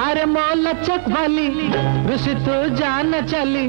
अरे मोलचक वाली ऋषि तू जान चली।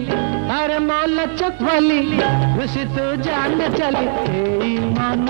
अरे मोलचक वाली ऋषि तू जान चली। ए मन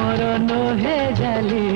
मोर नोहे जाली।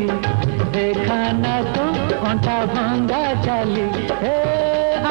देखा ना तो अंटा भंगा चाली। ए,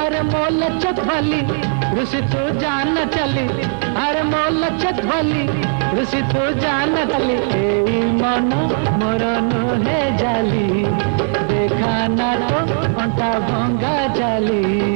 अरे मोलचक वाली ऋषि तू जान चली अरे मोल वाली ऋषि तू जान चली मन मोर है जाली। देखा ना तो अंटा भंगा चाली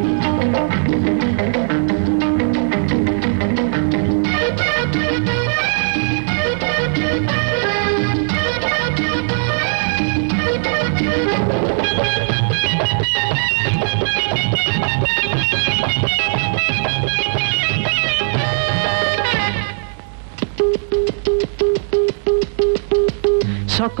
ধক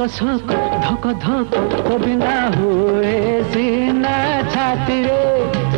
ধক ধক কবি না হুয়ে সিনা ছাতি রে।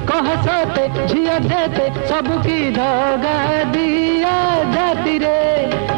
কহ সতে ঝিয় দেতে সব কি দগা দিয়া জাতি রে।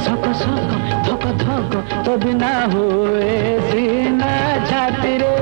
সক সক ধক ধক কবি না হুয়ে সিনা ছাতি রে।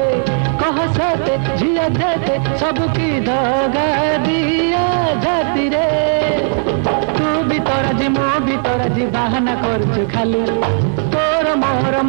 কহ সতে ঝিয় দেতে সব কি দগা দিয়া জাতিরে তু বি তোরা জি মু বি জি বাহানা করছু খালি।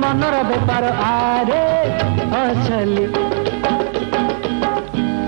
মনৰ বেপাৰ আৰে অচলি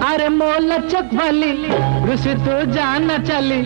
अरे मोल चक भली रुसी तू जान चली।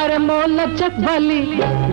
अरे मो लचक भली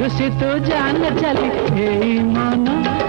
ऋषि तू जान चली। हे मन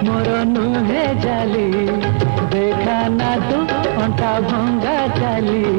मोरनु हे जाली। देखा ना तू, अंटा भंगा चली।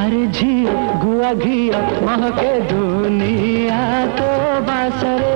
अरे झिया गुआ घिया महके दुनिया तो बासरे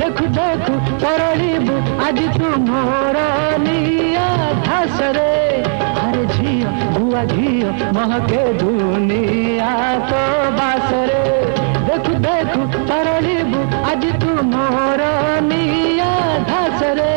देखु देखु परड़ीबु आज तू मोरा निया धासरे अरे झिया गुआ घिया महके दुनिया तो बासरे देखु देखु परड़ीबु आज तू मोरा निया धासरे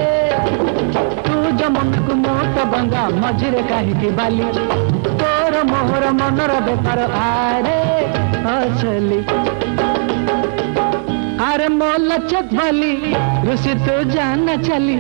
ତୁ ଜମକୁ ମୋଟ ବଙ୍ଗା ମଝିରେ କାହିଁକି ବାଲି ତୋର ମୋହର ମନର ବେପାର ଆରେ ଅସଲି अरे मोल चक भली ऋषि तू जान चली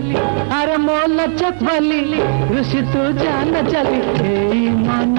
अरे मोल चक भली ऋषि तू जान चली हे मन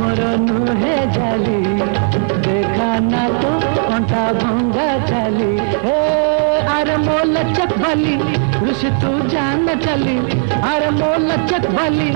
मोर नुहे जाली देखा ना तो अंटा भंगा चाली हे अरे मोल चक भली ऋषि तू जान चली अरे मो चत भली।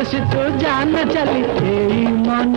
ऋषि तू जान चली ए मन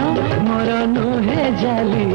मरण है जाली।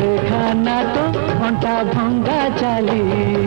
देखा ना तो घंटा भंगा चली।